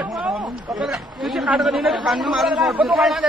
उसी खाट का नहीं ना कान में मारो तो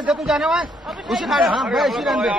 तो तू जाने वहाँ उसी खाट हाँ भाई इसी रहने दे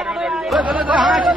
हाँ इसी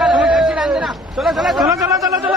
रहने देना चलो चलो चलो। चलो चलो चलो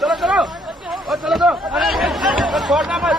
चलो चलो चलो चलो छोड़ना मत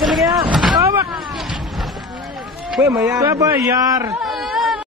चल गया यार।